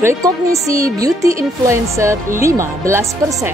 rekognisi Beauty Influencer 15%.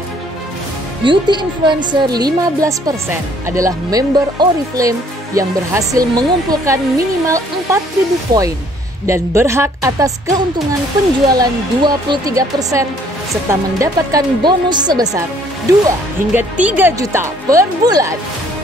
Beauty Influencer 15% adalah member Oriflame yang berhasil mengumpulkan minimal 4.000 poin dan berhak atas keuntungan penjualan 23% serta mendapatkan bonus sebesar 2 hingga 3 juta per bulan.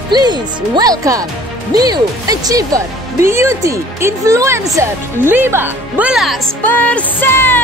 Please welcome New Achiever Beauty Influencer 15%.